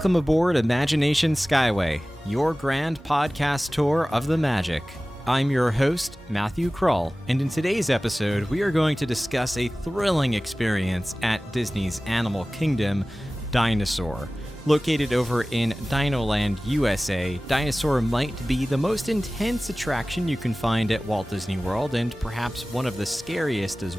Welcome aboard Imagination Skyway, your grand podcast tour of the magic. I'm your host, Matthew Krull, and in today's episode, we are going to discuss a thrilling experience at Disney's Animal Kingdom, Dinosaur. Located over in Dinoland, USA, Dinosaur might be the most intense attraction you can find at Walt Disney World, and perhaps one of the scariest as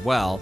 well.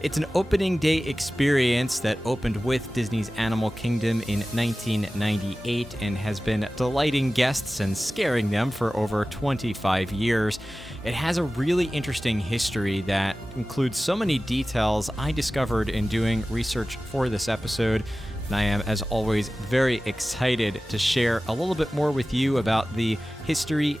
It's an opening day experience that opened with Disney's Animal Kingdom in 1998 and has been delighting guests and scaring them for over 25 years. It has a really interesting history that includes so many details I discovered in doing research for this episode. And I am, as always, very excited to share a little bit more with you about the history,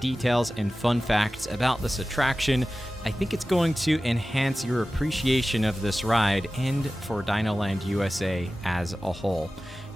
details, and fun facts about this attraction. I think it's going to enhance your appreciation of this ride and for Dinoland USA as a whole.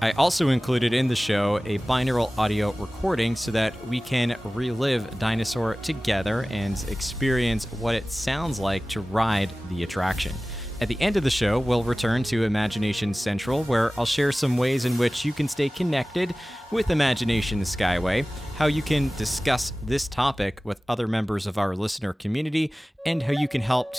I also included in the show a binaural audio recording so that we can relive Dinosaur together and experience what it sounds like to ride the attraction. At the end of the show, we'll return to Imagination Central, where I'll share some ways in which you can stay connected with Imagination Skyway, how you can discuss this topic with other members of our listener community, and how you can help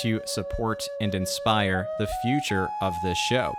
to support and inspire the future of this show.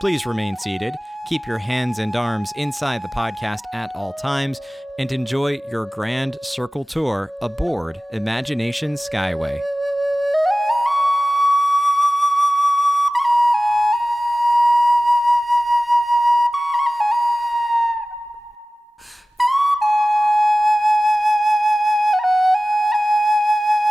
Please remain seated, keep your hands and arms inside the podcast at all times, and enjoy your grand circle tour aboard Imagination Skyway.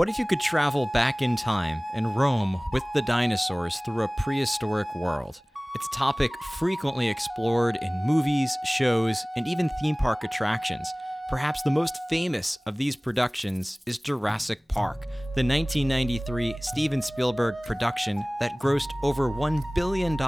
What if you could travel back in time and roam with the dinosaurs through a prehistoric world? It's a topic frequently explored in movies, shows, and even theme park attractions. Perhaps the most famous of these productions is Jurassic Park, the 1993 Steven Spielberg production that grossed over $1 billion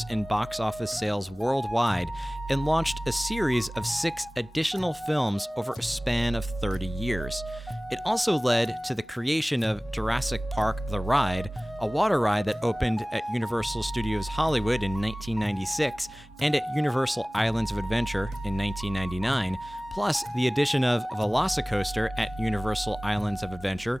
in box office sales worldwide and launched a series of six additional films over a span of 30 years. It also led to the creation of Jurassic Park The Ride, a water ride that opened at Universal Studios Hollywood in 1996 and at Universal Islands of Adventure in 1999 plus the addition of Velocicoaster at Universal Islands of Adventure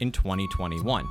in 2021.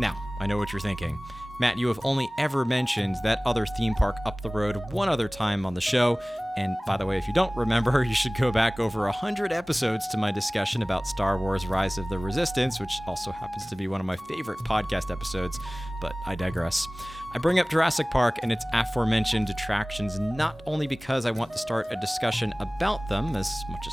Now, I know what you're thinking. Matt, you have only ever mentioned that other theme park up the road one other time on the show. And by the way, if you don't remember, you should go back over 100 episodes to my discussion about Star Wars Rise of the Resistance, which also happens to be one of my favorite podcast episodes, but I digress. I bring up Jurassic Park and its aforementioned attractions not only because I want to start a discussion about them, as much as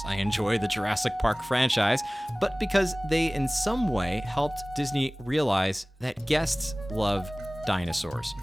I enjoy the Jurassic Park franchise, but because they in some way helped Disney realize that guests love dinosaurs.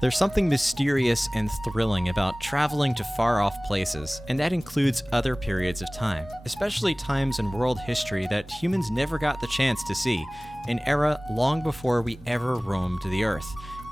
There's something mysterious and thrilling about traveling to far off places, and that includes other periods of time, especially times in world history that humans never got the chance to see, an era long before we ever roamed the Earth.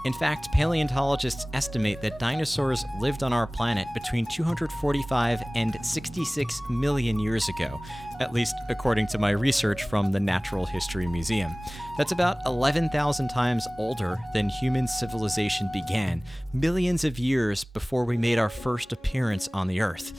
In fact, paleontologists estimate that dinosaurs lived on our planet between 245 and 66 million years ago, at least according to my research from the Natural History Museum. That's about 11,000 times older than human civilization began, millions of years before we made our first appearance on the Earth.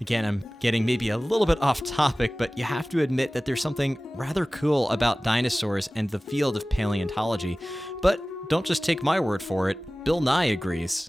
Again, I'm getting maybe a little bit off topic, but you have to admit that there's something rather cool about dinosaurs and the field of paleontology. But don't just take my word for it, Bill Nye agrees.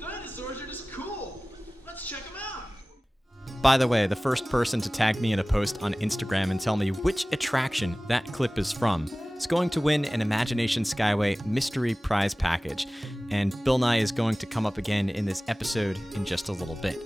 Dinosaurs are just cool. Let's check them out. By the way, the first person to tag me in a post on Instagram and tell me which attraction that clip is from is going to win an Imagination Skyway mystery prize package. And Bill Nye is going to come up again in this episode in just a little bit.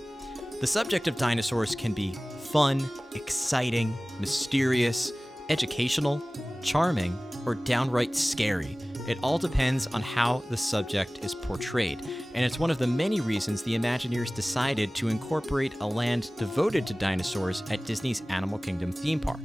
The subject of dinosaurs can be fun, exciting, mysterious, educational, charming, or downright scary. It all depends on how the subject is portrayed, and it's one of the many reasons the Imagineers decided to incorporate a land devoted to dinosaurs at Disney's Animal Kingdom theme park.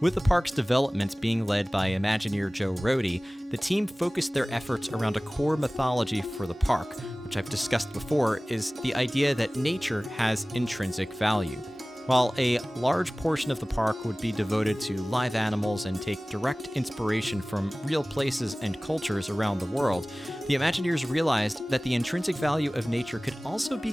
With the park's developments being led by Imagineer Joe Rohde, the team focused their efforts around a core mythology for the park, which I've discussed before is the idea that nature has intrinsic value. While a large portion of the park would be devoted to live animals and take direct inspiration from real places and cultures around the world, the Imagineers realized that the intrinsic value of nature could also be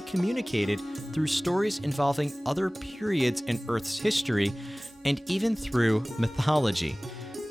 communicated through stories involving other periods in Earth's history and even through mythology.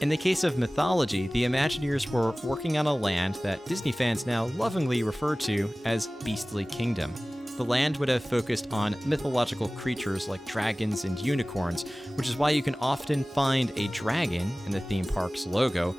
In the case of mythology, the Imagineers were working on a land that Disney fans now lovingly refer to as Beastly Kingdom the land would have focused on mythological creatures like dragons and unicorns, which is why you can often find a dragon in the theme park's logo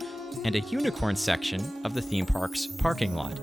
and a unicorn section of the theme park's parking lot.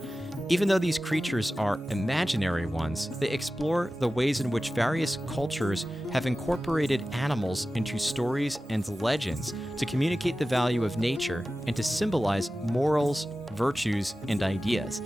Even though these creatures are imaginary ones, they explore the ways in which various cultures have incorporated animals into stories and legends to communicate the value of nature and to symbolize morals, virtues, and ideas.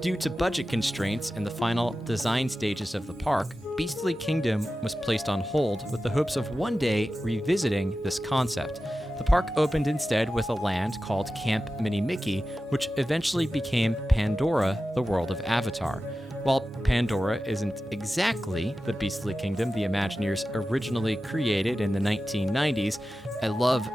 Due to budget constraints in the final design stages of the park, Beastly Kingdom was placed on hold with the hopes of one day revisiting this concept. The park opened instead with a land called Camp Minnie Mickey, which eventually became Pandora, the world of Avatar. While Pandora isn't exactly the beastly kingdom the Imagineers originally created in the 1990s, I love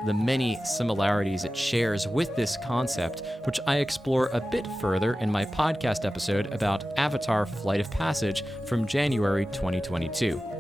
the many similarities it shares with this concept, which I explore a bit further in my podcast episode about Avatar Flight of Passage from January 2022.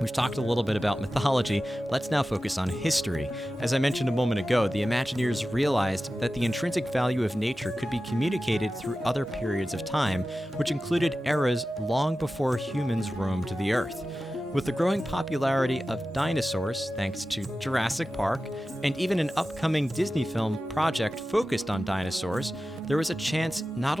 We've talked a little bit about mythology, let's now focus on history. As I mentioned a moment ago, the Imagineers realized that the intrinsic value of nature could be communicated through other periods of time, which included eras long before humans roamed the earth. With the growing popularity of dinosaurs, thanks to Jurassic Park, and even an upcoming Disney film project focused on dinosaurs, there was a chance not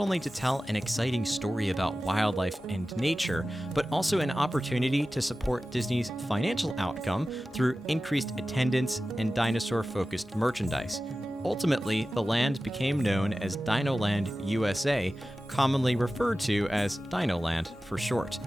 only to tell an exciting story about wildlife and nature, but also an opportunity to support Disney's financial outcome through increased attendance and dinosaur focused merchandise. Ultimately, the land became known as Dinoland USA, commonly referred to as Dinoland for short.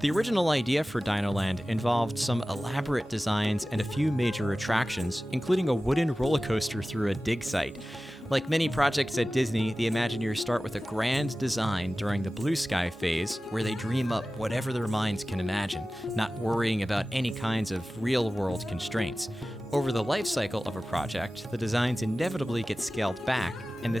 The original idea for Dinoland involved some elaborate designs and a few major attractions, including a wooden roller coaster through a dig site. Like many projects at Disney, the Imagineers start with a grand design during the blue sky phase, where they dream up whatever their minds can imagine, not worrying about any kinds of real world constraints. Over the life cycle of a project, the designs inevitably get scaled back, and the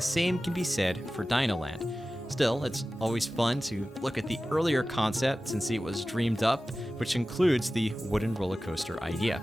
same can be said for Dinoland. Still, it's always fun to look at the earlier concepts and see what was dreamed up, which includes the wooden roller coaster idea.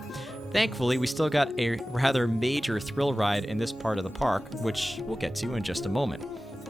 Thankfully, we still got a rather major thrill ride in this part of the park, which we'll get to in just a moment.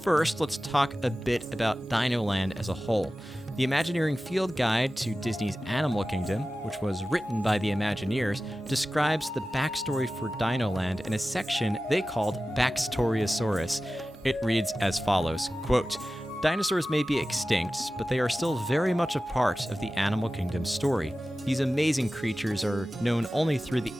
First, let's talk a bit about Dinoland as a whole. The Imagineering Field Guide to Disney's Animal Kingdom, which was written by the Imagineers, describes the backstory for Dinoland in a section they called Backstoryosaurus, it reads as follows quote, Dinosaurs may be extinct, but they are still very much a part of the animal kingdom's story. These amazing creatures are known only through the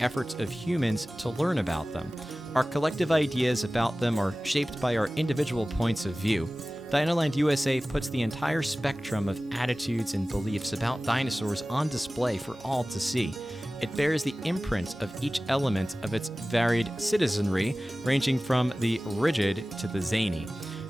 efforts of humans to learn about them. Our collective ideas about them are shaped by our individual points of view. Dinoland USA puts the entire spectrum of attitudes and beliefs about dinosaurs on display for all to see. It bears the imprint of each element of its varied citizenry, ranging from the rigid to the zany.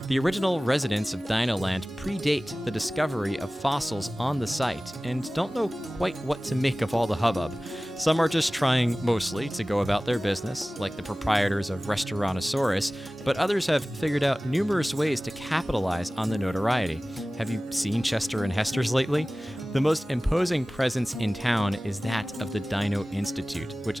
The original residents of Dinoland predate the discovery of fossils on the site and don't know quite what to make of all the hubbub. Some are just trying, mostly, to go about their business, like the proprietors of Restaurantosaurus, but others have figured out numerous ways to capitalize on the notoriety. Have you seen Chester and Hester's lately? The most imposing presence in town is that of the Dino Institute, which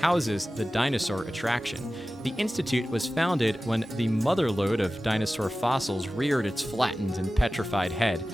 houses the dinosaur attraction. The Institute was founded when the motherlode of dinosaur fossils reared its flattened and petrified head.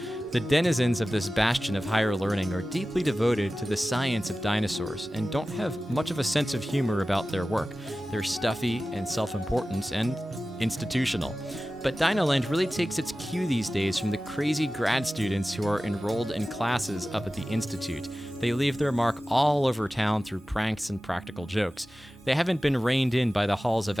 The denizens of this bastion of higher learning are deeply devoted to the science of dinosaurs and don't have much of a sense of humor about their work. They're stuffy and self important and institutional. But Dinoland really takes its cue these days from the crazy grad students who are enrolled in classes up at the Institute. They leave their mark all over town through pranks and practical jokes. They haven't been reined in by the halls of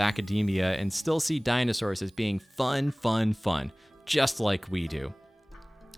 academia and still see dinosaurs as being fun, fun, fun, just like we do.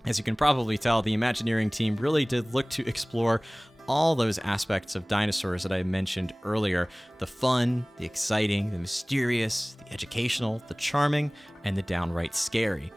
As you can probably tell, the Imagineering team really did look to explore all those aspects of dinosaurs that I mentioned earlier the fun, the exciting, the mysterious, the educational, the charming, and the downright scary.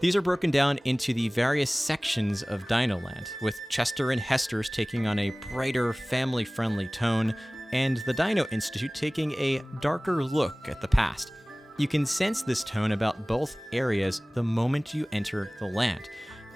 These are broken down into the various sections of Dinoland, with Chester and Hester's taking on a brighter, family friendly tone, and the Dino Institute taking a darker look at the past. You can sense this tone about both areas the moment you enter the land.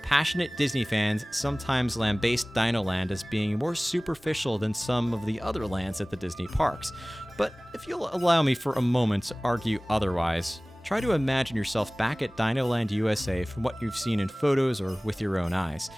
Passionate Disney fans sometimes lambaste Dinoland as being more superficial than some of the other lands at the Disney parks. But if you'll allow me for a moment to argue otherwise, try to imagine yourself back at Dinoland USA from what you've seen in photos or with your own eyes.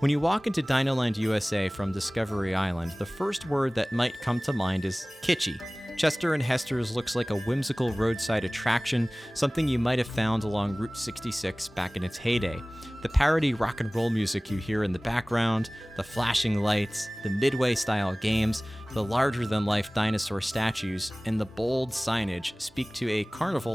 When you walk into Dinoland USA from Discovery Island, the first word that might come to mind is kitschy. Chester and Hester's looks like a whimsical roadside attraction, something you might have found along Route 66 back in its heyday. The parody rock and roll music you hear in the background, the flashing lights, the Midway style games, the larger than life dinosaur statues, and the bold signage speak to a carnival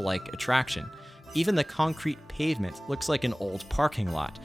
like attraction. Even the concrete pavement looks like an old parking lot.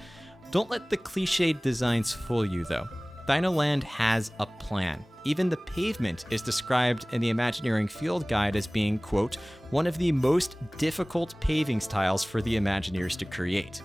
Don't let the cliched designs fool you, though. Dinoland has a plan. Even the pavement is described in the Imagineering Field Guide as being, quote, one of the most difficult paving styles for the Imagineers to create.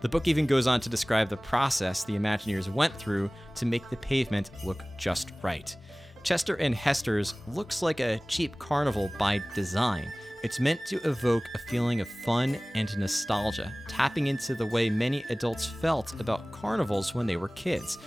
The book even goes on to describe the process the Imagineers went through to make the pavement look just right. Chester and Hester's looks like a cheap carnival by design. It's meant to evoke a feeling of fun and nostalgia, tapping into the way many adults felt about carnivals when they were kids.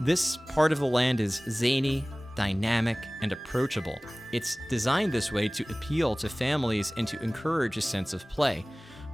This part of the land is zany, dynamic, and approachable. It's designed this way to appeal to families and to encourage a sense of play.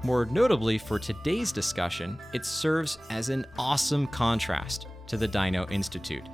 More notably, for today's discussion, it serves as an awesome contrast to the Dino Institute.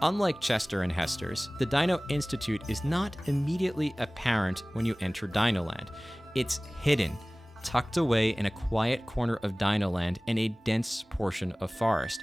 Unlike Chester and Hester's, the Dino Institute is not immediately apparent when you enter Dinoland. It's hidden, tucked away in a quiet corner of Dinoland in a dense portion of forest.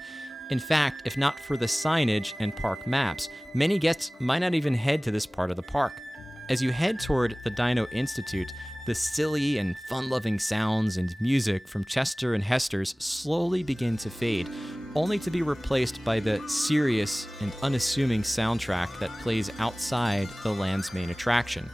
In fact, if not for the signage and park maps, many guests might not even head to this part of the park. As you head toward the Dino Institute, the silly and fun loving sounds and music from Chester and Hester's slowly begin to fade, only to be replaced by the serious and unassuming soundtrack that plays outside the land's main attraction.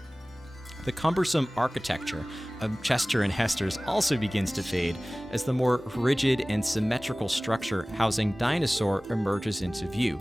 The cumbersome architecture of Chester and Hester's also begins to fade as the more rigid and symmetrical structure housing Dinosaur emerges into view.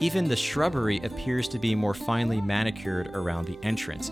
Even the shrubbery appears to be more finely manicured around the entrance.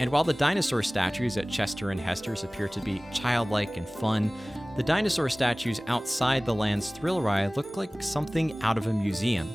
And while the dinosaur statues at Chester and Hester's appear to be childlike and fun, the dinosaur statues outside the land's thrill ride look like something out of a museum.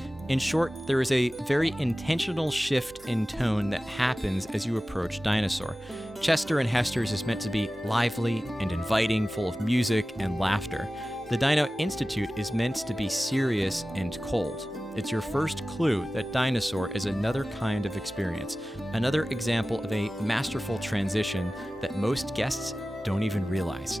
In short, there is a very intentional shift in tone that happens as you approach Dinosaur. Chester and Hester's is meant to be lively and inviting, full of music and laughter. The Dino Institute is meant to be serious and cold. It's your first clue that Dinosaur is another kind of experience, another example of a masterful transition that most guests don't even realize.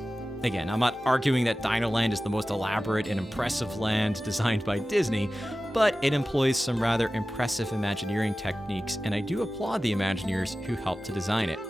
Again, I'm not arguing that Dinoland is the most elaborate and impressive land designed by Disney, but it employs some rather impressive Imagineering techniques, and I do applaud the Imagineers who helped to design it.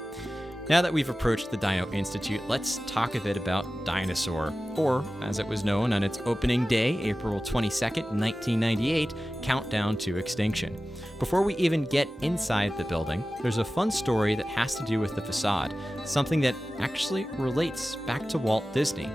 Now that we've approached the Dino Institute, let's talk a bit about Dinosaur, or as it was known on its opening day, April 22nd, 1998, Countdown to Extinction. Before we even get inside the building, there's a fun story that has to do with the facade, something that actually relates back to Walt Disney.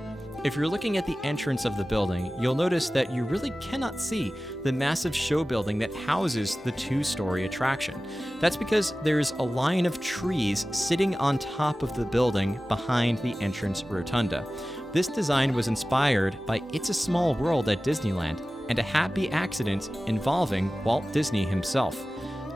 If you're looking at the entrance of the building, you'll notice that you really cannot see the massive show building that houses the two story attraction. That's because there's a line of trees sitting on top of the building behind the entrance rotunda. This design was inspired by It's a Small World at Disneyland and a happy accident involving Walt Disney himself.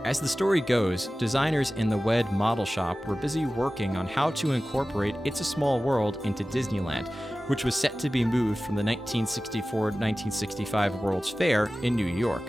As the story goes, designers in the WED model shop were busy working on how to incorporate It's a Small World into Disneyland, which was set to be moved from the 1964 1965 World's Fair in New York.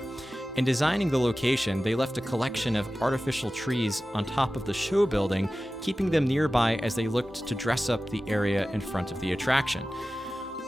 In designing the location, they left a collection of artificial trees on top of the show building, keeping them nearby as they looked to dress up the area in front of the attraction.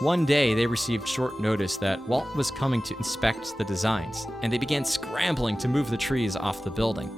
One day, they received short notice that Walt was coming to inspect the designs, and they began scrambling to move the trees off the building.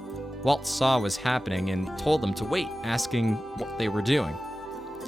Walt saw what was happening and told them to wait, asking what they were doing.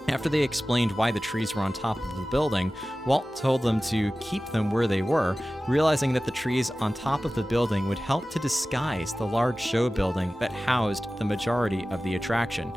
After they explained why the trees were on top of the building, Walt told them to keep them where they were, realizing that the trees on top of the building would help to disguise the large show building that housed the majority of the attraction.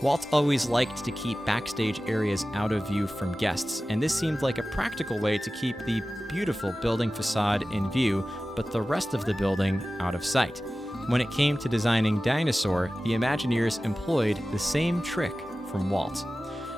Walt always liked to keep backstage areas out of view from guests, and this seemed like a practical way to keep the beautiful building facade in view, but the rest of the building out of sight. When it came to designing Dinosaur, the Imagineers employed the same trick from Walt.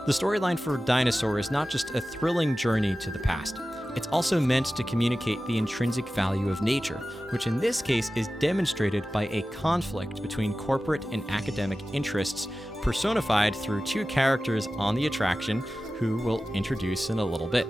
The storyline for Dinosaur is not just a thrilling journey to the past. It's also meant to communicate the intrinsic value of nature, which in this case is demonstrated by a conflict between corporate and academic interests, personified through two characters on the attraction who we'll introduce in a little bit.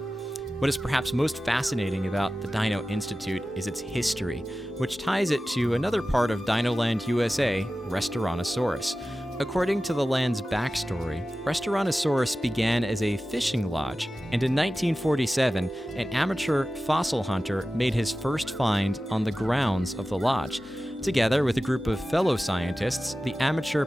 What is perhaps most fascinating about the Dino Institute is its history, which ties it to another part of Dinoland USA, Restaurantosaurus. According to the land's backstory, Restaurantosaurus began as a fishing lodge, and in 1947, an amateur fossil hunter made his first find on the grounds of the lodge. Together with a group of fellow scientists, the amateur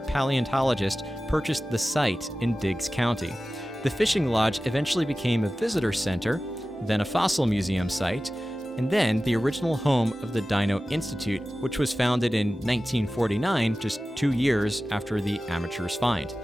paleontologist purchased the site in Diggs County. The fishing lodge eventually became a visitor center, then a fossil museum site, and then the original home of the Dino Institute, which was founded in 1949, just two years after the amateurs' find.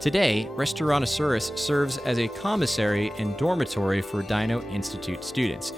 Today, Restaurantosaurus serves as a commissary and dormitory for Dino Institute students.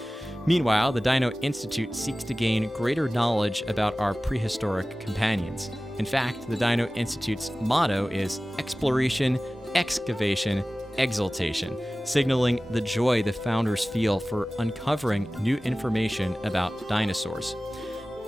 Meanwhile, the Dino Institute seeks to gain greater knowledge about our prehistoric companions. In fact, the Dino Institute's motto is exploration, excavation, exultation, signaling the joy the founders feel for uncovering new information about dinosaurs.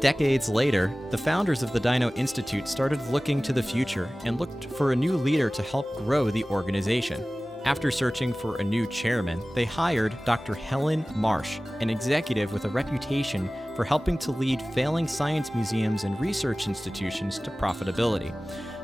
Decades later, the founders of the Dino Institute started looking to the future and looked for a new leader to help grow the organization. After searching for a new chairman, they hired Dr. Helen Marsh, an executive with a reputation for helping to lead failing science museums and research institutions to profitability.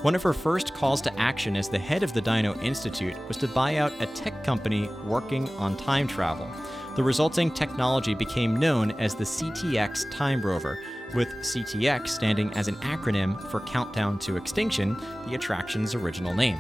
One of her first calls to action as the head of the Dino Institute was to buy out a tech company working on time travel. The resulting technology became known as the CTX Time Rover, with CTX standing as an acronym for Countdown to Extinction, the attraction's original name.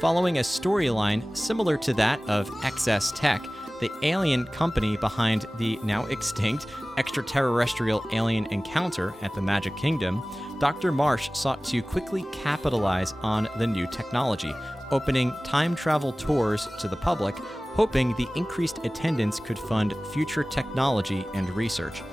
Following a storyline similar to that of XS Tech, the alien company behind the now extinct extraterrestrial alien encounter at the Magic Kingdom, Dr. Marsh sought to quickly capitalize on the new technology, opening time travel tours to the public, hoping the increased attendance could fund future technology and research.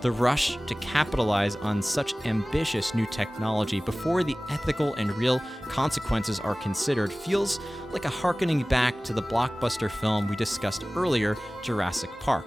The rush to capitalize on such ambitious new technology before the ethical and real consequences are considered feels like a harkening back to the blockbuster film we discussed earlier, Jurassic Park.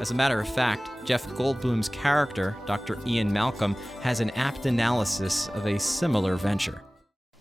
As a matter of fact, Jeff Goldblum's character, Dr. Ian Malcolm, has an apt analysis of a similar venture.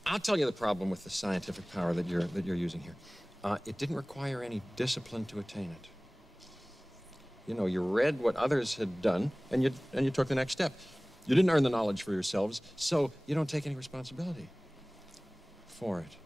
I'll tell you the problem with the scientific power that you're, that you're using here. Uh, it didn't require any discipline to attain it. You know, you read what others had done, and you, and you took the next step. You didn't earn the knowledge for yourselves, so you don't take any responsibility for it.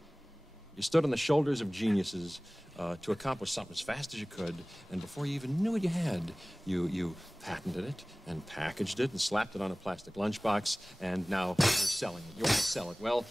You stood on the shoulders of geniuses uh, to accomplish something as fast as you could, and before you even knew what you had, you, you patented it and packaged it and slapped it on a plastic lunchbox, and now you're selling it. You want to sell it. Well,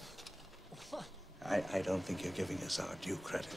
I, I don't think you're giving us our due credit.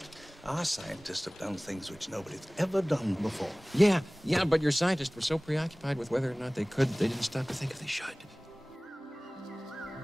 Our scientists have done things which nobody's ever done before. yeah, yeah, but your scientists were so preoccupied with whether or not they could, they didn't stop to think if they should.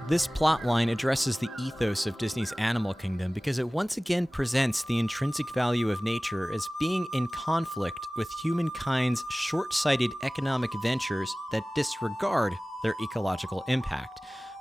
This plotline addresses the ethos of Disney's Animal Kingdom because it once again presents the intrinsic value of nature as being in conflict with humankind's short sighted economic ventures that disregard their ecological impact.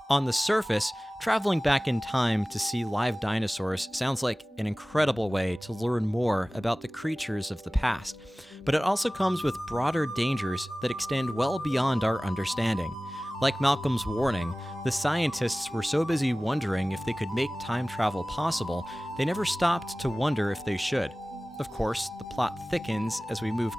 On the surface, traveling back in time to see live dinosaurs sounds like an incredible way to learn more about the creatures of the past, but it also comes with broader dangers that extend well beyond our understanding. Like Malcolm's warning, the scientists were so busy wondering if they could make time travel possible, they never stopped to wonder if they should. Of course, the plot thickens as we move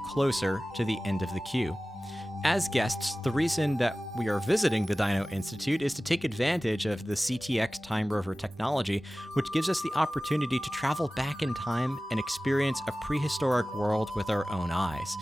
closer to the end of the queue. As guests, the reason that we are visiting the Dino Institute is to take advantage of the CTX Time Rover technology, which gives us the opportunity to travel back in time and experience a prehistoric world with our own eyes.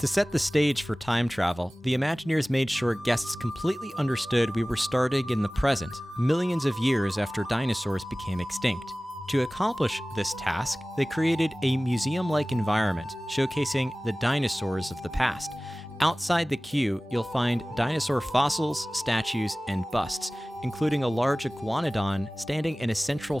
To set the stage for time travel, the Imagineers made sure guests completely understood we were starting in the present, millions of years after dinosaurs became extinct. To accomplish this task, they created a museum like environment showcasing the dinosaurs of the past. Outside the queue, you'll find dinosaur fossils, statues, and busts, including a large iguanodon standing in a central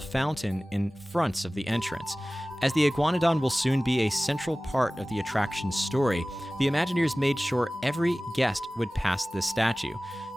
fountain in front of the entrance. As the iguanodon will soon be a central part of the attraction's story, the Imagineers made sure every guest would pass this statue.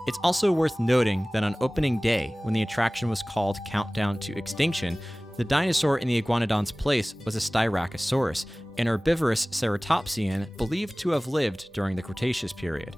It's also worth noting that on opening day, when the attraction was called Countdown to Extinction, the dinosaur in the iguanodon's place was a Styracosaurus, an herbivorous ceratopsian believed to have lived during the Cretaceous period.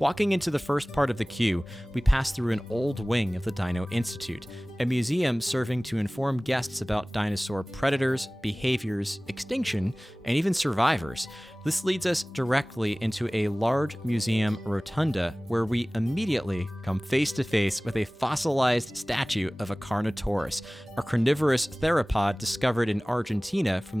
Walking into the first part of the queue, we pass through an old wing of the Dino Institute, a museum serving to inform guests about dinosaur predators, behaviors, extinction, and even survivors. This leads us directly into a large museum rotunda where we immediately come face to face with a fossilized statue of a Carnotaurus, a carnivorous theropod discovered in Argentina from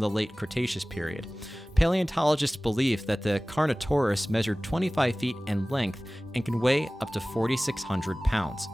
the late Cretaceous period. Paleontologists believe that the Carnotaurus measured 25 feet in length and can weigh up to 4,600 pounds.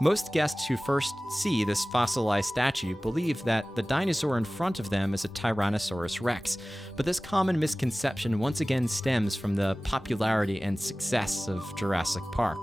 Most guests who first see this fossilized statue believe that the dinosaur in front of them is a Tyrannosaurus rex, but this common misconception once again stems from the popularity and success of Jurassic Park.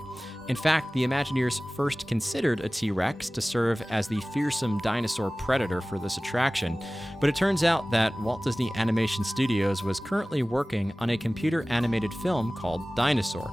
In fact, the Imagineers first considered a T Rex to serve as the fearsome dinosaur predator for this attraction, but it turns out that Walt Disney Animation Studios was currently working on a computer animated film called Dinosaur.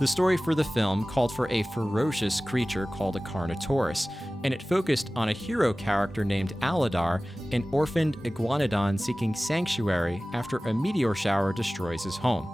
The story for the film called for a ferocious creature called a Carnotaurus, and it focused on a hero character named Aladar, an orphaned iguanodon seeking sanctuary after a meteor shower destroys his home.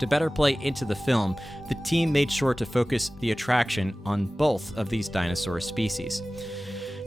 To better play into the film, the team made sure to focus the attraction on both of these dinosaur species.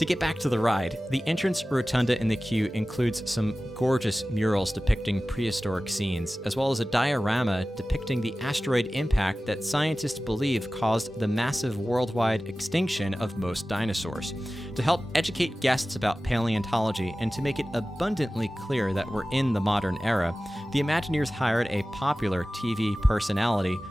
To get back to the ride, the entrance rotunda in the queue includes some gorgeous murals depicting prehistoric scenes, as well as a diorama depicting the asteroid impact that scientists believe caused the massive worldwide extinction of most dinosaurs. To help educate guests about paleontology and to make it abundantly clear that we're in the modern era, the Imagineers hired a popular TV personality,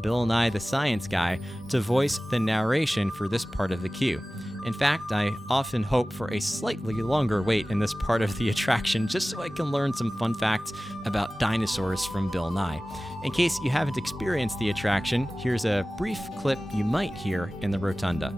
Bill Nye the Science Guy, to voice the narration for this part of the queue. In fact, I often hope for a slightly longer wait in this part of the attraction just so I can learn some fun facts about dinosaurs from Bill Nye. In case you haven't experienced the attraction, here's a brief clip you might hear in the rotunda.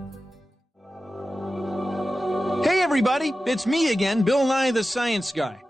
Hey everybody, it's me again, Bill Nye the Science Guy.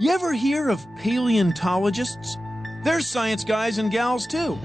You ever hear of paleontologists? They're science guys and gals too.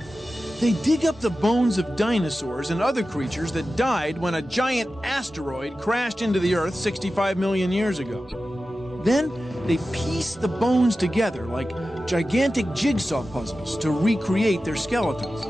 They dig up the bones of dinosaurs and other creatures that died when a giant asteroid crashed into the Earth 65 million years ago. Then they piece the bones together like gigantic jigsaw puzzles to recreate their skeletons.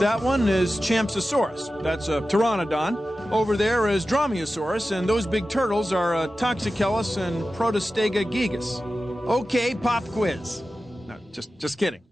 That one is Champsosaurus. That's a pteranodon. Over there is Dromaeosaurus, and those big turtles are uh, Toxochelys and Protostega gigas. Okay, pop quiz. No, just just kidding.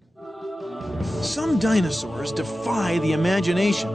Some dinosaurs defy the imagination.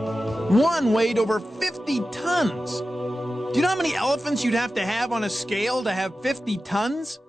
One weighed over 50 tons. Do you know how many elephants you'd have to have on a scale to have 50 tons?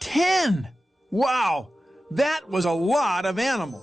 10! Wow, that was a lot of animal.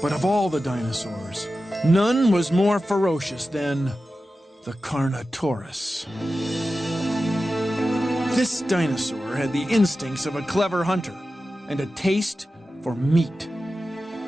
But of all the dinosaurs, none was more ferocious than the Carnotaurus. This dinosaur had the instincts of a clever hunter and a taste for meat.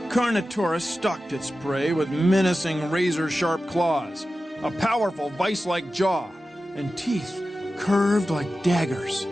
Carnotaurus stalked its prey with menacing razor sharp claws, a powerful vice like jaw, and teeth curved like daggers.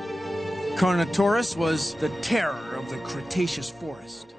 Carnotaurus was the terror of the Cretaceous forest.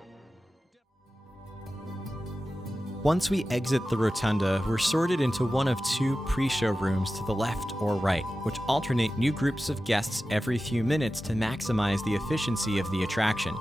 Once we exit the rotunda, we're sorted into one of two pre show rooms to the left or right, which alternate new groups of guests every few minutes to maximize the efficiency of the attraction.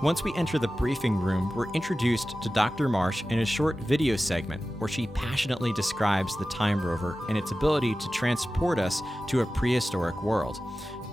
Once we enter the briefing room, we're introduced to Dr. Marsh in a short video segment where she passionately describes the Time Rover and its ability to transport us to a prehistoric world.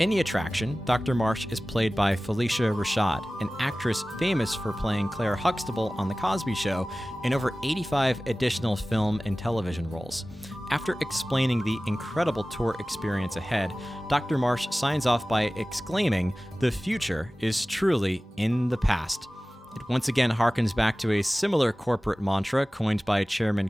In the attraction, Dr. Marsh is played by Phylicia Rashad, an actress famous for playing Claire Huxtable on The Cosby Show in over 85 additional film and television roles. After explaining the incredible tour experience ahead, Dr. Marsh signs off by exclaiming, The future is truly in the past. It once again harkens back to a similar corporate mantra coined by Chairman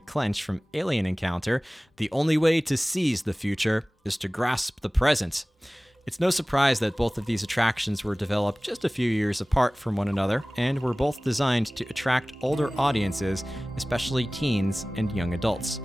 Clench from Alien Encounter the only way to seize the future is to grasp the present. It's no surprise that both of these attractions were developed just a few years apart from one another and were both designed to attract older audiences, especially teens and young adults.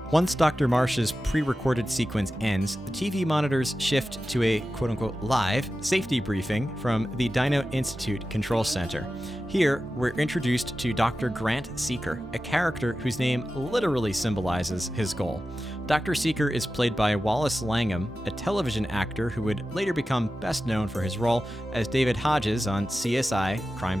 Once Dr. Marsh's pre recorded sequence ends, the TV monitors shift to a quote unquote live safety briefing from the Dino Institute Control Center. Here, we're introduced to Dr. Grant Seeker, a character whose name literally symbolizes his goal. Dr. Seeker is played by Wallace Langham, a television actor who would later become best known for his role as David Hodges on CSI Crime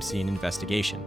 Scene Investigation.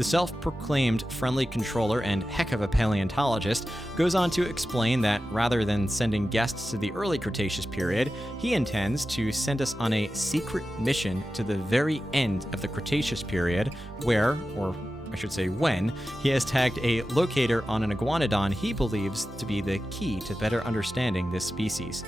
The self proclaimed friendly controller and heck of a paleontologist goes on to explain that rather than sending guests to the early Cretaceous period, he intends to send us on a secret mission to the very end of the Cretaceous period, where, or I should say when, he has tagged a locator on an iguanodon he believes to be the key to better understanding this species.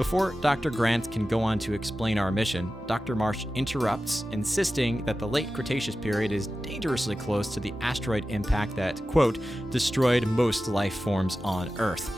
Before Dr. Grant can go on to explain our mission, Dr. Marsh interrupts, insisting that the late Cretaceous period is dangerously close to the asteroid impact that, quote, destroyed most life forms on Earth.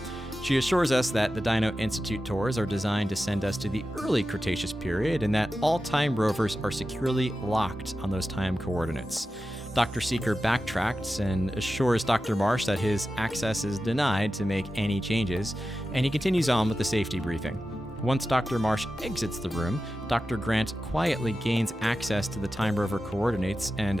She assures us that the Dino Institute tours are designed to send us to the early Cretaceous period and that all time rovers are securely locked on those time coordinates. Dr. Seeker backtracks and assures Dr. Marsh that his access is denied to make any changes, and he continues on with the safety briefing. Once Dr. Marsh exits the room, Dr. Grant quietly gains access to the Time Rover coordinates and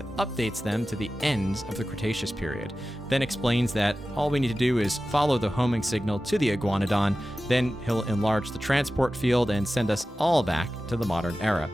updates them to the ends of the Cretaceous period, then explains that all we need to do is follow the homing signal to the Iguanodon, then he'll enlarge the transport field and send us all back to the modern era.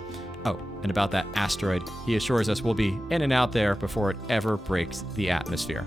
And about that asteroid, he assures us we'll be in and out there before it ever breaks the atmosphere.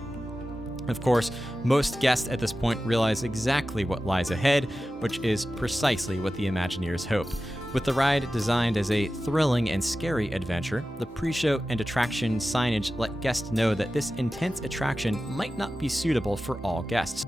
Of course, most guests at this point realize exactly what lies ahead, which is precisely what the Imagineers hope. With the ride designed as a thrilling and scary adventure, the pre show and attraction signage let guests know that this intense attraction might not be suitable for all guests.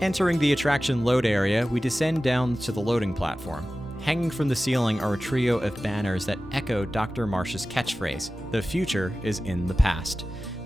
Entering the attraction load area, we descend down to the loading platform. Hanging from the ceiling are a trio of banners that echo Dr. Marsh's catchphrase The future is in the past.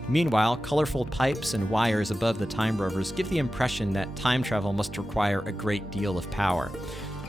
Meanwhile, colorful pipes and wires above the Time Rovers give the impression that time travel must require a great deal of power.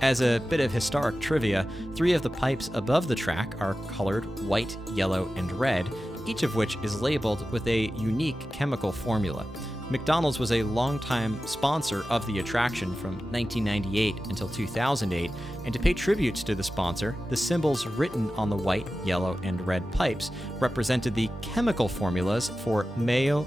As a bit of historic trivia, three of the pipes above the track are colored white, yellow, and red, each of which is labeled with a unique chemical formula. McDonald's was a longtime sponsor of the attraction from 1998 until 2008, and to pay tribute to the sponsor, the symbols written on the white, yellow, and red pipes represented the chemical formulas for mayo,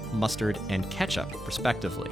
mustard, and ketchup, respectively.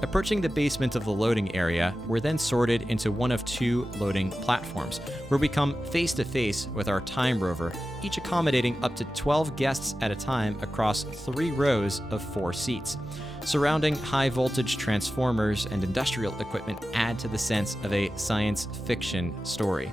Approaching the basement of the loading area, we're then sorted into one of two loading platforms, where we come face to face with our time rover, each accommodating up to 12 guests at a time across three rows of four seats. Surrounding high voltage transformers and industrial equipment add to the sense of a science fiction story.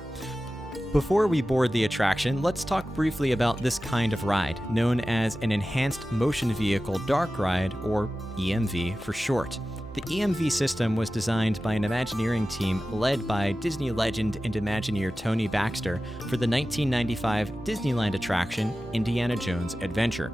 Before we board the attraction, let's talk briefly about this kind of ride, known as an Enhanced Motion Vehicle Dark Ride, or EMV for short. The EMV system was designed by an Imagineering team led by Disney legend and Imagineer Tony Baxter for the 1995 Disneyland attraction Indiana Jones Adventure.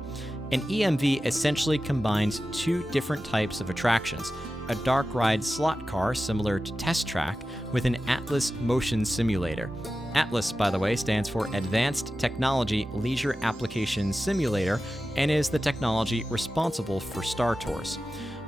An EMV essentially combines two different types of attractions a dark ride slot car similar to Test Track with an Atlas motion simulator. ATLAS, by the way, stands for Advanced Technology Leisure Application Simulator and is the technology responsible for Star Tours.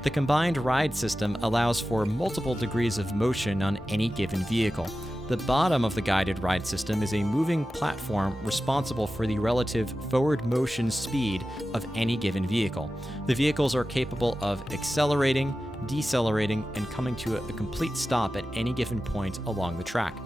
The combined ride system allows for multiple degrees of motion on any given vehicle. The bottom of the guided ride system is a moving platform responsible for the relative forward motion speed of any given vehicle. The vehicles are capable of accelerating, decelerating, and coming to a complete stop at any given point along the track.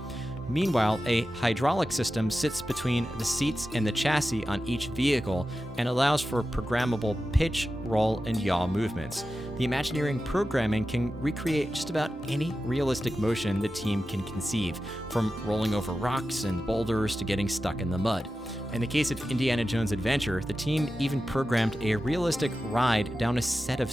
Meanwhile, a hydraulic system sits between the seats and the chassis on each vehicle and allows for programmable pitch, roll, and yaw movements. The Imagineering programming can recreate just about any realistic motion the team can conceive, from rolling over rocks and boulders to getting stuck in the mud. In the case of Indiana Jones Adventure, the team even programmed a realistic ride down a set of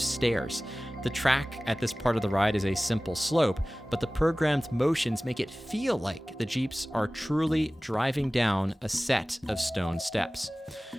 stairs. The track at this part of the ride is a simple slope, but the programmed motions make it feel like the Jeeps are truly driving down a set of stone steps.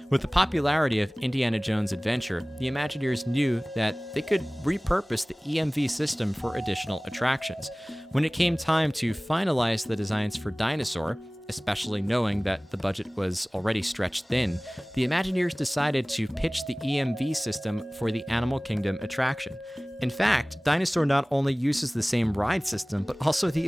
With the popularity of Indiana Jones Adventure, the Imagineers knew that they could repurpose the EMV system for additional attractions. When it came time to finalize the designs for Dinosaur, especially knowing that the budget was already stretched thin, the Imagineers decided to pitch the EMV system for the Animal Kingdom attraction. In fact, Dinosaur not only uses the same ride system, but also the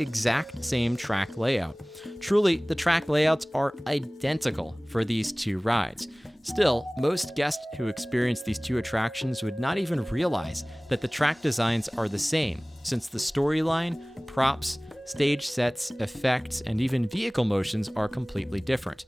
exact same track layout. Truly, the track layouts are identical for these two rides. Still, most guests who experience these two attractions would not even realize that the track designs are the same, since the storyline, props, stage sets, effects, and even vehicle motions are completely different.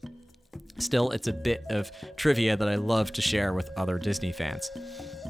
Still, it's a bit of trivia that I love to share with other Disney fans.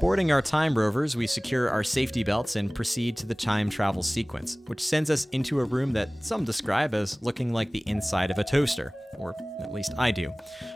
Boarding our time rovers, we secure our safety belts and proceed to the time travel sequence, which sends us into a room that some describe as looking like the inside of a toaster, or at least I do.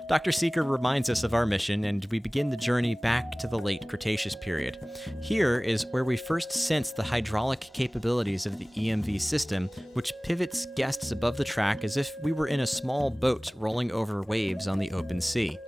Dr. Seeker reminds us of our mission, and we begin the journey back to the late Cretaceous period. Here is where we first sense the hydraulic capabilities of the EMV system, which pivots guests above the track as if we were in a small boat rolling over waves on the open sea.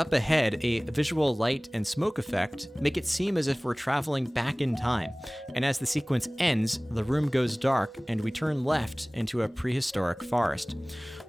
Up ahead, a visual light and smoke effect make it seem as if we're traveling back in time. And as the sequence ends, the room goes dark and we turn left into a prehistoric forest.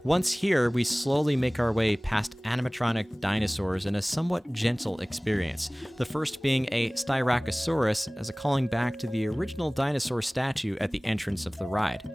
Once here, we slowly make our way past animatronic dinosaurs in a somewhat gentle experience, the first being a Styracosaurus as a calling back to the original dinosaur statue at the entrance of the ride.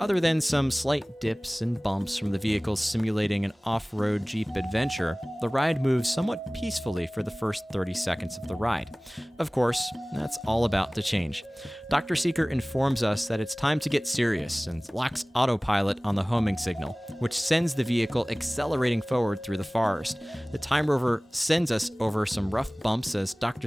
Other than some slight dips and bumps from the vehicle simulating an off road Jeep adventure, the ride moves somewhat peacefully for the first 30 seconds of the ride. Of course, that's all about to change. Dr. Seeker informs us that it's time to get serious and locks autopilot on the homing signal, which sends the vehicle accelerating forward through the forest. The Time Rover sends us over some rough bumps as Dr.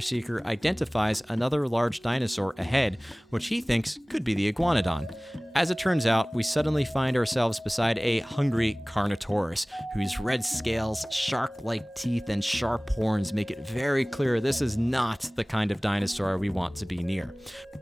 Seeker identifies another large dinosaur ahead, which he thinks could be the Iguanodon. As it turns out, we suddenly find ourselves beside a hungry Carnotaurus, whose red scales, shark like teeth, and sharp horns make it very clear this is not the kind of dinosaur we want to be near.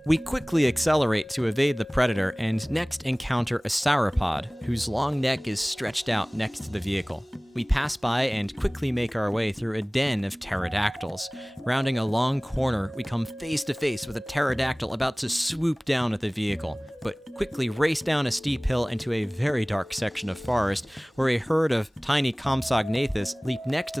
We quickly accelerate to evade the predator and next encounter a sauropod, whose long neck is stretched out next to the vehicle. We pass by and quickly make our way through a den of pterodactyls. Rounding a long corner, we come face to face with a pterodactyl about to swoop down at the vehicle, but quickly race down a steep hill into a very dark section of forest where a herd of tiny Compsognathus leap next to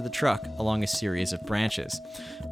the truck along a series of branches.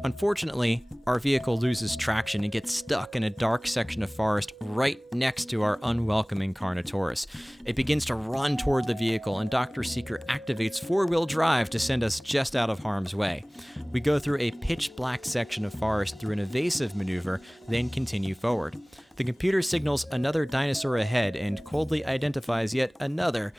Unfortunately, our vehicle loses traction and gets stuck in a dark section of forest right next to our unwelcoming Carnotaurus. It begins to run toward the vehicle, and Dr. Seeker activates four wheel drive to send us just out of harm's way. We go through a pitch black section of forest through an evasive maneuver, then continue forward. The computer signals another dinosaur ahead and coldly identifies yet another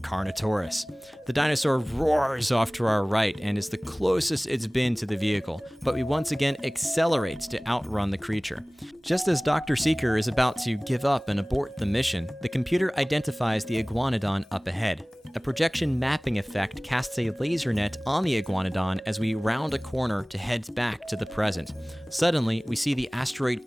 Carnotaurus. The dinosaur roars off to our right and is the closest it's been to the vehicle, but we once again accelerate to outrun the creature. Just as Dr. Seeker is about to give up and abort the mission, the computer identifies the iguanodon up ahead. A projection mapping effect casts a laser net on the iguanodon as we round a corner to head back to the present. Suddenly, we see the asteroid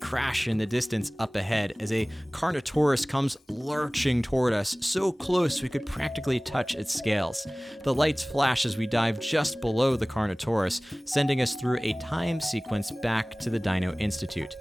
crash in the distance up ahead as a Carnotaurus comes lurching toward us, so close we could practically touch its scales. The lights flash as we dive just below the Carnotaurus, sending us through a time sequence back to the Dino Institute.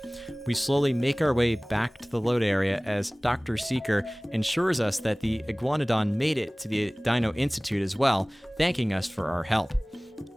We slowly make our way back to the load area as Dr. Seeker ensures us that the Iguanodon made it to the Dino Institute as well, thanking us for our help.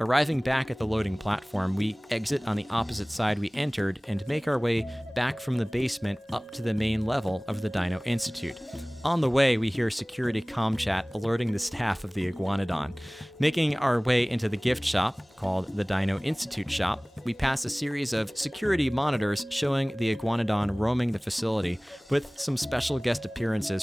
Arriving back at the loading platform, we exit on the opposite side we entered and make our way back from the basement up to the main level of the Dino Institute. On the way, we hear security com chat alerting the staff of the Iguanodon. Making our way into the gift shop, called the Dino Institute Shop, we pass a series of security monitors showing the Iguanodon roaming the facility, with some special guest appearances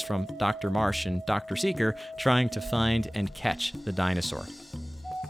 from Dr. Marsh and Dr. Seeker trying to find and catch the dinosaur.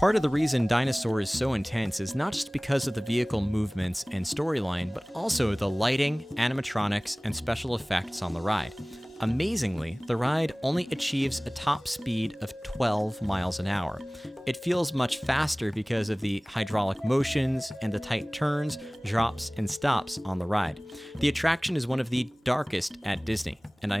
Part of the reason Dinosaur is so intense is not just because of the vehicle movements and storyline, but also the lighting, animatronics, and special effects on the ride. Amazingly, the ride only achieves a top speed of 12 miles an hour. It feels much faster because of the hydraulic motions and the tight turns, drops, and stops on the ride. The attraction is one of the darkest at Disney, and I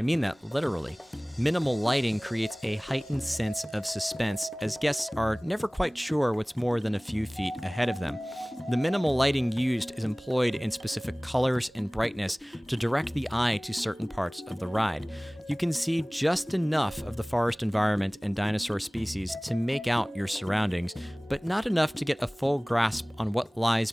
mean that literally. Minimal lighting creates a heightened sense of suspense, as guests are never quite sure what's more than a few feet ahead of them. The minimal lighting used is employed in specific colors and brightness to direct the eye to certain parts of the ride. You can see just enough of the forest environment and dinosaur species to make out your surroundings, but not enough to get a full grasp on what lies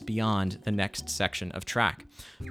beyond the next section of track.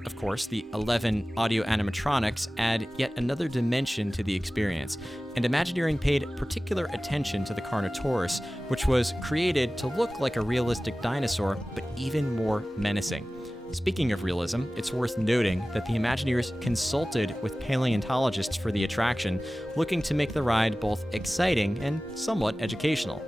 Of course, the 11 audio animatronics add yet another dimension to the experience, and Imagineering paid particular attention to the Carnotaurus, which was created to look like a realistic dinosaur, but even more menacing. Speaking of realism, it's worth noting that the Imagineers consulted with paleontologists for the attraction, looking to make the ride both exciting and somewhat educational.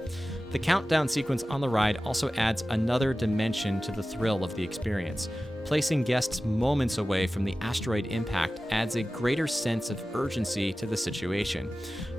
The countdown sequence on the ride also adds another dimension to the thrill of the experience. Placing guests moments away from the asteroid impact adds a greater sense of urgency to the situation.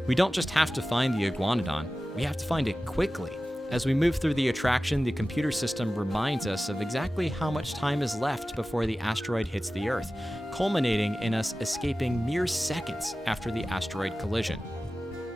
We don't just have to find the iguanodon, we have to find it quickly. As we move through the attraction, the computer system reminds us of exactly how much time is left before the asteroid hits the Earth, culminating in us escaping mere seconds after the asteroid collision.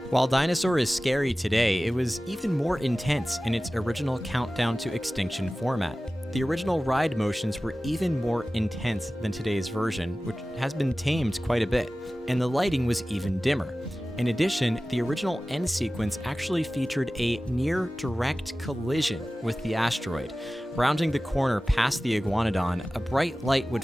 While Dinosaur is scary today, it was even more intense in its original countdown to extinction format. The original ride motions were even more intense than today's version, which has been tamed quite a bit, and the lighting was even dimmer. In addition, the original end sequence actually featured a near direct collision with the asteroid. Rounding the corner past the Iguanodon, a bright light would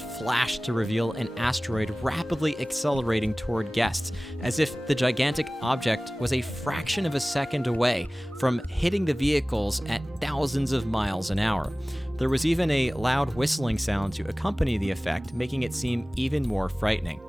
flash to reveal an asteroid rapidly accelerating toward guests, as if the gigantic object was a fraction of a second away from hitting the vehicles at thousands of miles an hour. There was even a loud whistling sound to accompany the effect, making it seem even more frightening.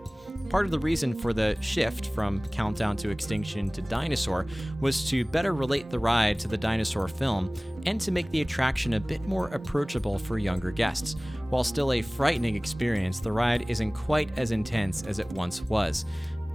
Part of the reason for the shift from Countdown to Extinction to Dinosaur was to better relate the ride to the dinosaur film and to make the attraction a bit more approachable for younger guests. While still a frightening experience, the ride isn't quite as intense as it once was.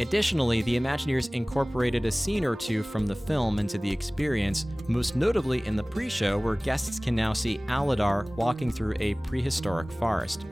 Additionally, the Imagineers incorporated a scene or two from the film into the experience, most notably in the pre show, where guests can now see Aladar walking through a prehistoric forest.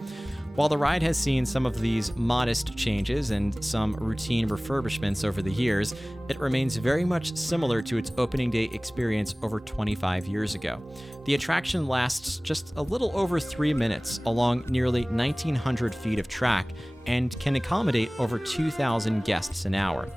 While the ride has seen some of these modest changes and some routine refurbishments over the years, it remains very much similar to its opening day experience over 25 years ago. The attraction lasts just a little over three minutes along nearly 1,900 feet of track and can accommodate over 2,000 guests an hour.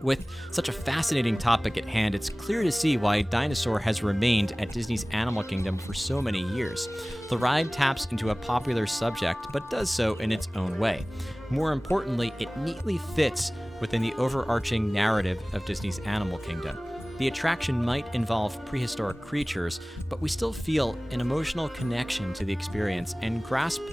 With such a fascinating topic at hand, it's clear to see why Dinosaur has remained at Disney's Animal Kingdom for so many years. The ride taps into a popular subject, but does so in its own way. More importantly, it neatly fits within the overarching narrative of Disney's Animal Kingdom. The attraction might involve prehistoric creatures, but we still feel an emotional connection to the experience and grasp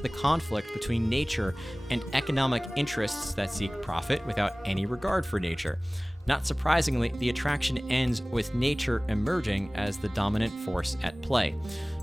the conflict between nature and economic interests that seek profit without any regard for nature. Not surprisingly, the attraction ends with nature emerging as the dominant force at play.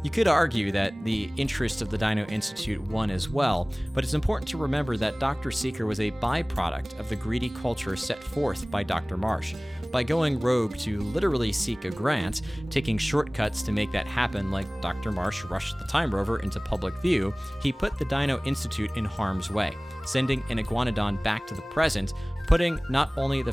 You could argue that the interests of the Dino Institute won as well, but it's important to remember that Dr. Seeker was a byproduct of the greedy culture set forth by Dr. Marsh. By going rogue to literally seek a grant, taking shortcuts to make that happen, like Dr. Marsh rushed the Time Rover into public view, he put the Dino Institute in harm's way, sending an iguanodon back to the present, putting not only the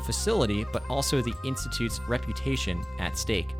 facility but also the Institute's reputation at stake.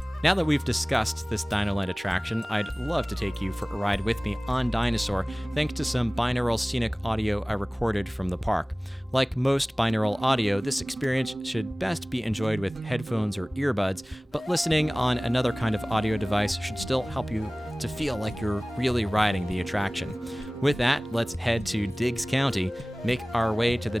Now that we've discussed this Dinoland attraction, I'd love to take you for a ride with me on Dinosaur thanks to some binaural scenic audio I recorded from the park. Like most binaural audio, this experience should best be enjoyed with headphones or earbuds, but listening on another kind of audio device should still help you to feel like you're really riding the attraction. With that, let's head to Diggs County, make our way to the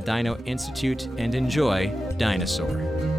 Dino Institute, and enjoy Dinosaur.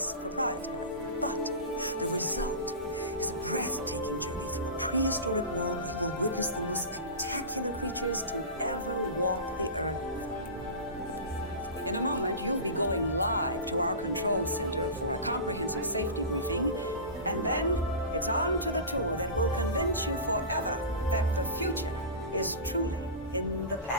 That's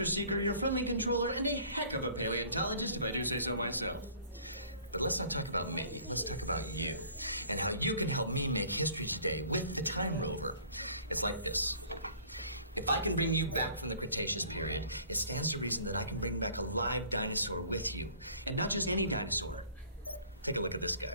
I'm Seeker, your friendly controller, and a heck of a paleontologist, if I do say so myself. But let's not talk about me. Let's talk about you and how you can help me make history today with the Time Rover. It's like this. If I can bring you back from the Cretaceous period, it stands to reason that I can bring back a live dinosaur with you. And not just any dinosaur. Take a look at this guy.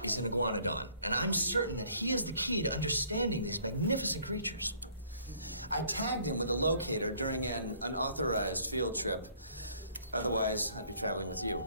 He's an iguanodon, and I'm certain that he is the key to understanding these magnificent creatures. I tagged him with a locator during an unauthorized field trip. Otherwise, I'd be traveling with you.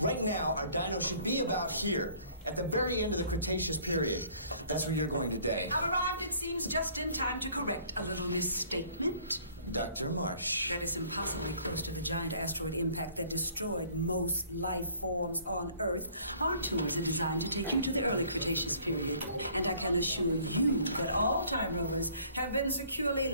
Right now, our dino should be about here, at the very end of the Cretaceous period. That's where you're going today. I've arrived, it seems, just in time to correct a little misstatement. Dr. Marsh. That is impossibly close to the giant asteroid impact that destroyed most life forms on Earth. Our tours are designed to take you to the early Cretaceous period, and I can assure you that all time rovers have been securely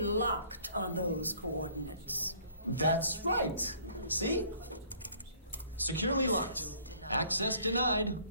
locked on those coordinates. That's right. See? Securely locked. Access denied.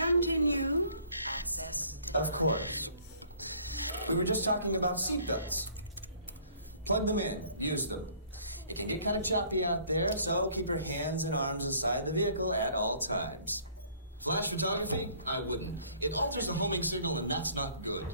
Continue. Access. Of course. We were just talking about seatbelts. Plug them in, use them. It can get kind of choppy out there, so keep your hands and arms inside the vehicle at all times. Flash photography? I wouldn't. It alters the homing signal, and that's not good.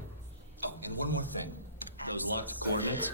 Oh, and one more thing. Those locked coordinates.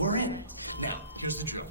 We're in. Now, here's the drill.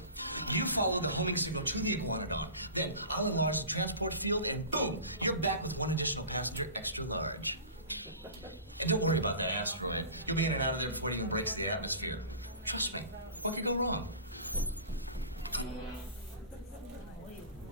You follow the homing signal to the iguanodon, then I'll enlarge the transport field, and boom, you're back with one additional passenger extra large. And don't worry about that asteroid. You'll be in and out of there before it even breaks the atmosphere. Trust me, what could go wrong?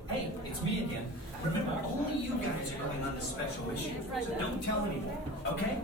Hey, it's me again. Remember, only you guys are going on this special issue, so don't tell anyone, okay?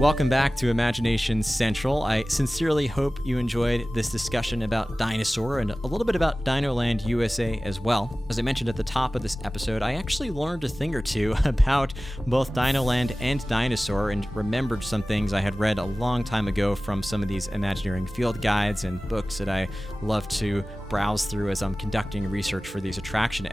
Welcome back to Imagination Central. I sincerely hope you enjoyed this discussion about Dinosaur and a little bit about Dinoland USA as well. As I mentioned at the top of this episode, I actually learned a thing or two about both Dinoland and Dinosaur and remembered some things I had read a long time ago from some of these Imagineering field guides and books that I love to browse through as I'm conducting research for these attraction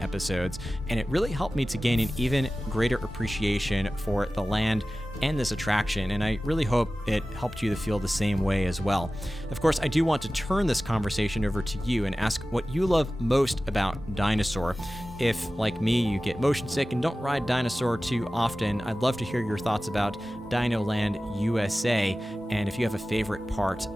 episodes. And it really helped me to gain an even greater appreciation for the land and this attraction, and I really hope it helped you to feel the same way as well. Of course, I do want to turn this conversation over to you and ask what you love most about Dinosaur. If, like me, you get motion sick and don't ride Dinosaur too often, I'd love to hear your thoughts about Dinoland USA and if you have a favorite part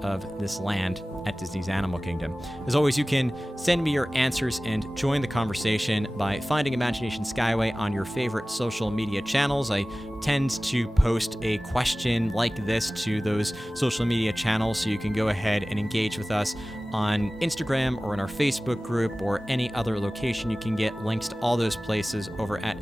of this land at Disney's Animal Kingdom. As always, you can send me your answers and join the conversation by finding Imagination Skyway on your favorite social media channels. I tend to post a question like this to those social media channels so you can go ahead and engage with us on Instagram or in our Facebook group or any other location. You can get links to all those places over at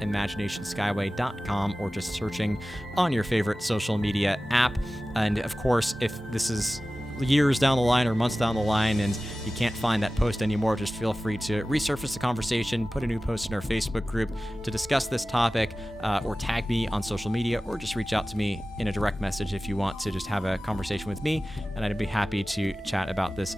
imaginationskyway.com or just searching on your favorite social media app. And of course, if this is years down the line or months down the line and you can't find that post anymore, just feel free to resurface the conversation, put a new post in our Facebook group to discuss this topic, uh, or tag me on social media, or just reach out to me in a direct message if you want to just have a conversation with me, and I'd be happy to chat about this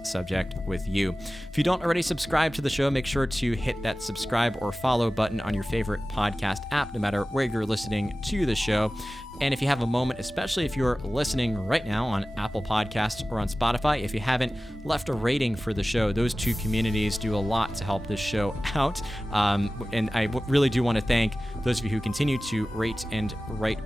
subject with you. If you don't already subscribe to the show, make sure to hit that subscribe or follow button on your favorite podcast app, no matter where you're listening to the show. And if you have a moment, especially if you're listening right now on Apple Podcasts or on Spotify, if you haven't left a rating for the show, those two communities do a lot to help this show out. Um, and I really do want to thank those of you who continue to rate and write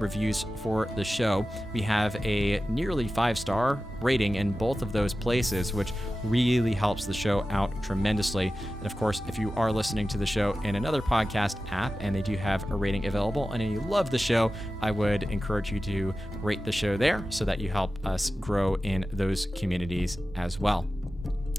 reviews for the show. We have a nearly five star rating in both of those places, which really helps the show out tremendously. And of course, if you are listening to the show in another podcast app and they do have a rating available and you love the show, I would encourage you to rate the show there so that you help us grow in those communities as well.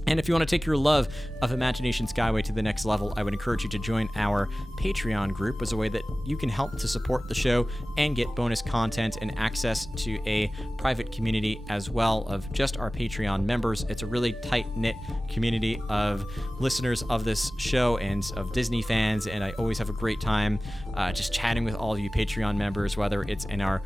And if you want to take your love of Imagination Skyway to the next level, I would encourage you to join our Patreon group as a way that you can help to support the show and get bonus content and access to a private community as well of just our Patreon members. It's a really tight knit community of listeners of this show and of Disney fans, and I always have a great time uh, just chatting with all of you Patreon members, whether it's in our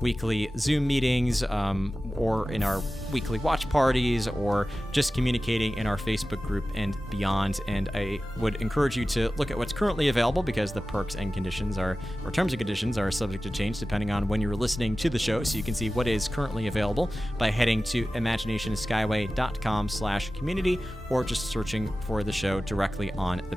weekly Zoom meetings um, or in our weekly watch parties or just communicating in our Facebook group and beyond. And I would encourage you to look at what's currently available because the perks and conditions are, or terms and conditions are subject to change depending on when you're listening to the show. So you can see what is currently available by heading to imaginationskyway.com slash community or just searching for the show directly on the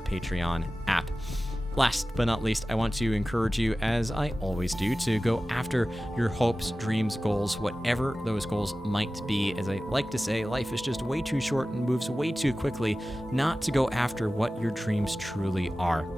Patreon app. Last but not least, I want to encourage you, as I always do, to go after your hopes, dreams, goals, whatever those goals might be. As I like to say, life is just way too short and moves way too quickly not to go after what your dreams truly are.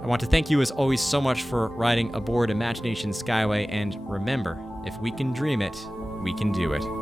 I want to thank you, as always, so much for riding aboard Imagination Skyway, and remember, if we can dream it, we can do it.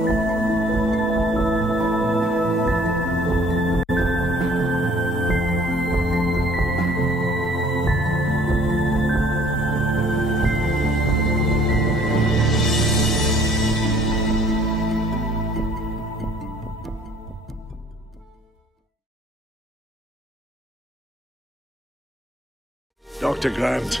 Dr. Grant.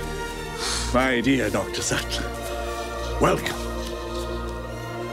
My dear Dr. Sattler. Welcome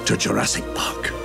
to Jurassic Park.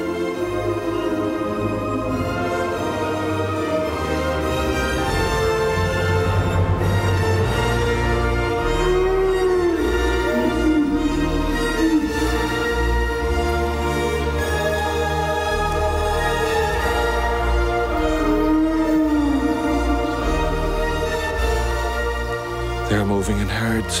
Moving in herds.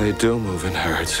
They do move in herds.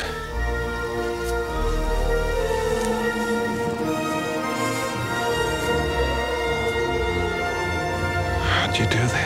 How'd you do this?